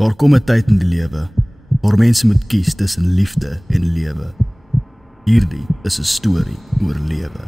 Daar kom 'n tyd in die lewe waar mense moet kies tussen liefde en lewe. Hierdie is 'n storie oor lewe.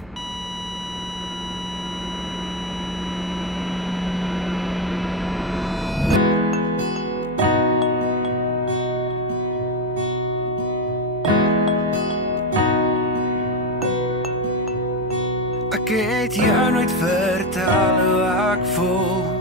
Ek het jou nooit vertel hoe ek voel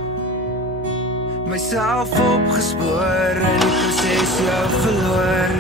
Myself opgespoor en die proses jou verloor.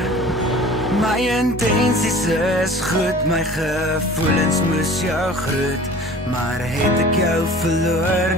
My intensies is goed, my gevoelens moes jou groet Maar het ek jou verloor,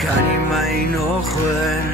kan jy my nog hoor.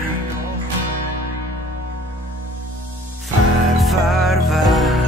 Ver, ver weg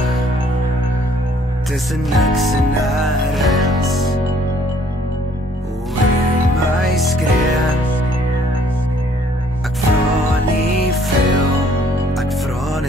Tussen niks en jy my skreef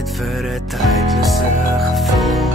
net vir 'n tydlose gevoel.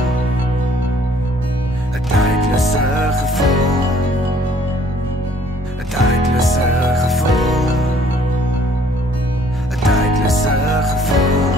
'n tydlose gevoel. 'n tydlose gevoel. 'n tydlose gevoel.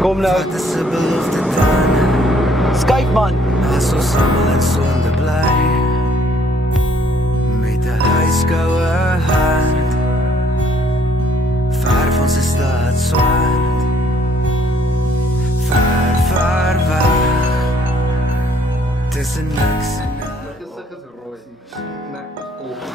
Kom nou, Wat is 'n belofte dan?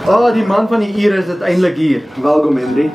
Ah, die man van die ure is uiteindelik hier. Welkom Henry.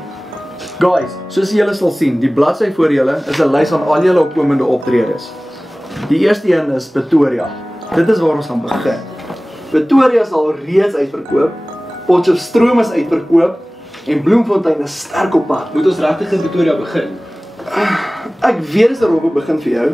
Guys, soos julle sal sien, die bladsy voor julle is 'n lys van al julle opkomende optredes. Die eerste een is Pretoria. Dit is waar ons gaan begin. Pretoria is al reeds uitverkoop. Potchefstroom is uitverkoop en Bloemfontein is sterk op pad. Moet ons regtig in Pretoria begin? Ek weet dis 'n rowwe begin vir jou,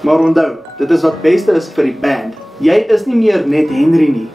maar onthou, dit is wat beste is vir die band. Jy is nie meer net Henry nie.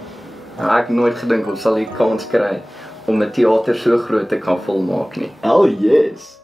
Nou, ek nooit gedink ons sal die kans kry om 'n teater so groot te kan volmaak nie. Oh yes.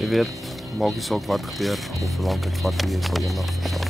Jy weet, maak nie saak wat gebeur of hoe lank dit vat nie, jy sal eendag verstaan.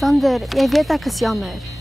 Sander, jy weet ek is jammer.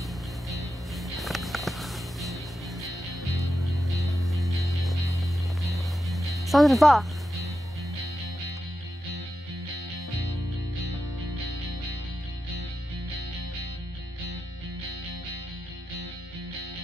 Sander, wag.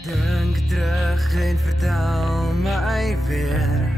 Dink terug en vertel my weer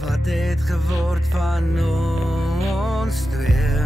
Wat het geword van ons twee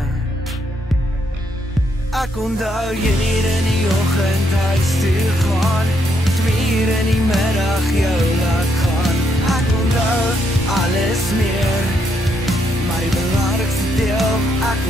Ek onthou hier in die oggend huis toe gaan Twee in die middag jou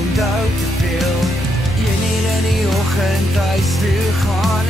onthou te veel. Jy nie in die oggend huis toe gaan.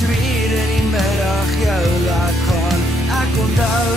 Twee uur in die middag jou laat gaan. Ek onthou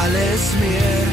alles meer.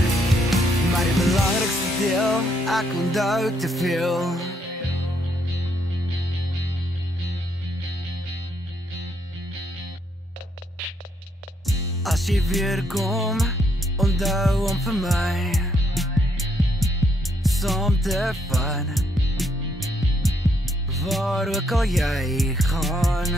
Maar die belangrikste deel, ek onthou te veel. As jy weer kom, onthou om vir my saam te vat Waar ook al jy gaan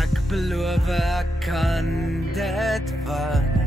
Ek beloof ek kan dit vat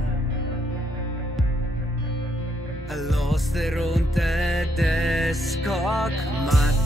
'n laaste ronde dis skakmat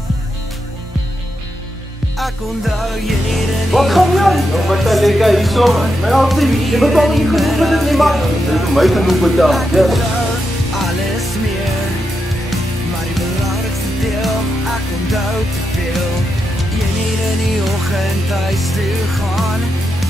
Ek onthou jy nie in Wat gaan jy aan? Nou wat jy lekker hierso. My altyd, jy betaal nie genoeg vir dit nie man. Jy het my genoeg betaal. Alles ek onthou te veel. Jy nie in die oggend huis toe gaan.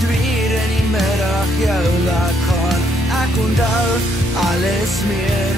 Twee uur in die middag jou laat gaan. Ek onthou alles meer.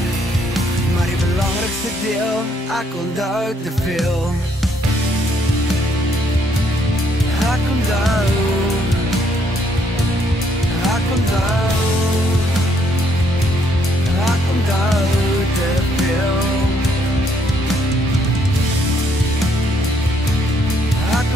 Maar die belangrikste deel, ek onthou te veel. Ek onthou. Ek onthou. Ek onthou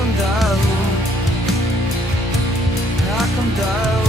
onthou Ek onthou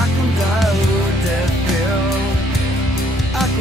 Ek onthou te veel Ek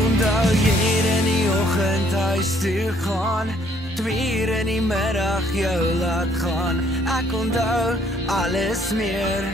toe gaan. Twee uur in die middag jou laat gaan. Ek onthou alles meer.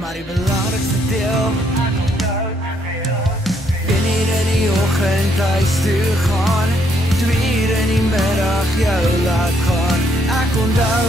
Maar die belangrikste deel, ek onthou te veel. En hier in die oggend huis toe gaan. Twee uur in die middag jou laat gaan. Ek onthou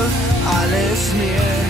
alles meer.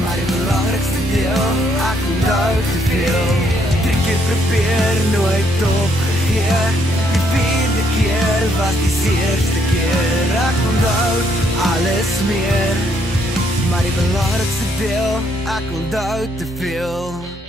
Maar die belangrikste deel, ek onthou te veel. Drie keer probeer, nooit opgegee. Die vierde keer was die seerste keer. Ek onthou alles meer. Maar die belangrikste deel, ek onthou te veel.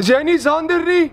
Is jy nie Sander nie?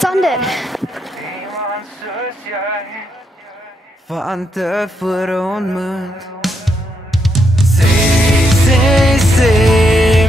Sander, van tevore ontmoet. Sê, sê, sê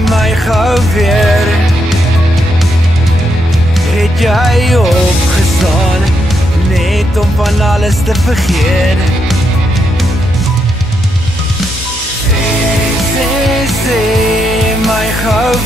my gou weer. Het jy opgestaan net om van alles te vergeet?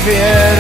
Weer.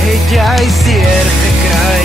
Het jy seer gekry?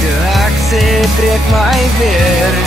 Toe ek sê breek my weer.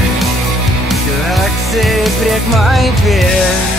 Toe ek sê breek my weer.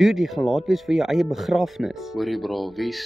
Dude, jy gaan laat wees vir jou eie begrafnis. Hoorie bro, wie's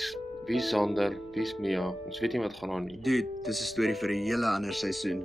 wie's Sander? Wie's Mia? Ons weet nie wat gaan aan nie. Dude, dis 'n storie vir 'n hele ander seisoen.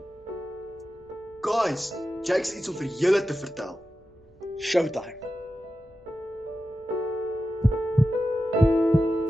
Guys, Jake's iets om vir julle te vertel. Showtime.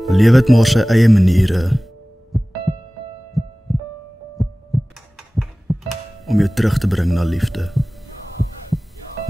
Lewe het maar sy eie maniere om jou terug te bring na liefde.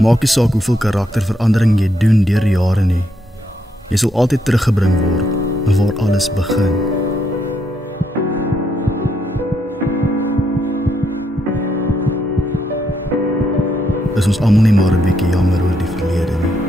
Maak nie saak hoeveel karakterverandering jy doen deur die jare nie. Jy sal altyd teruggebring word na waar alles begin. Is ons almal nie maar 'n bietjie jammer oor die verlede nie?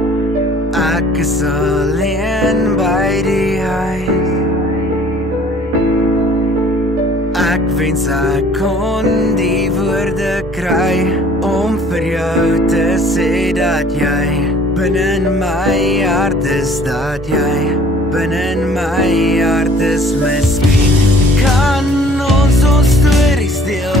Ek wens ek kon die woorde kry om vir jou te sê dat jy binne in my hart is dat jy binne in my hart is. Miskien kan ons ons stories deel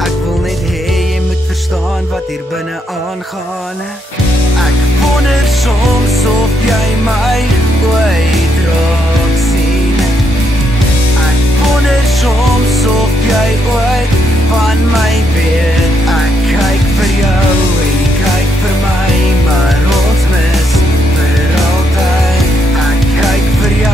Ek wil net hê jy moet verstaan wat hier binne aangaan. Ek wonder soms of jy my ooit raak sien. Ek wonder soms of jy ooit van my weet. Ek kyk vir jou en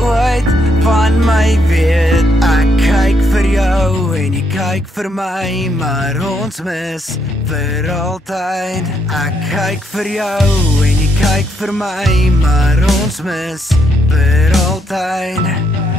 ooit van my weet. Ek kyk vir jou en jy kyk vir my Maar ons mis vir altyd. Ek kyk vir jou en jy kyk vir my Maar ons mis vir altyd.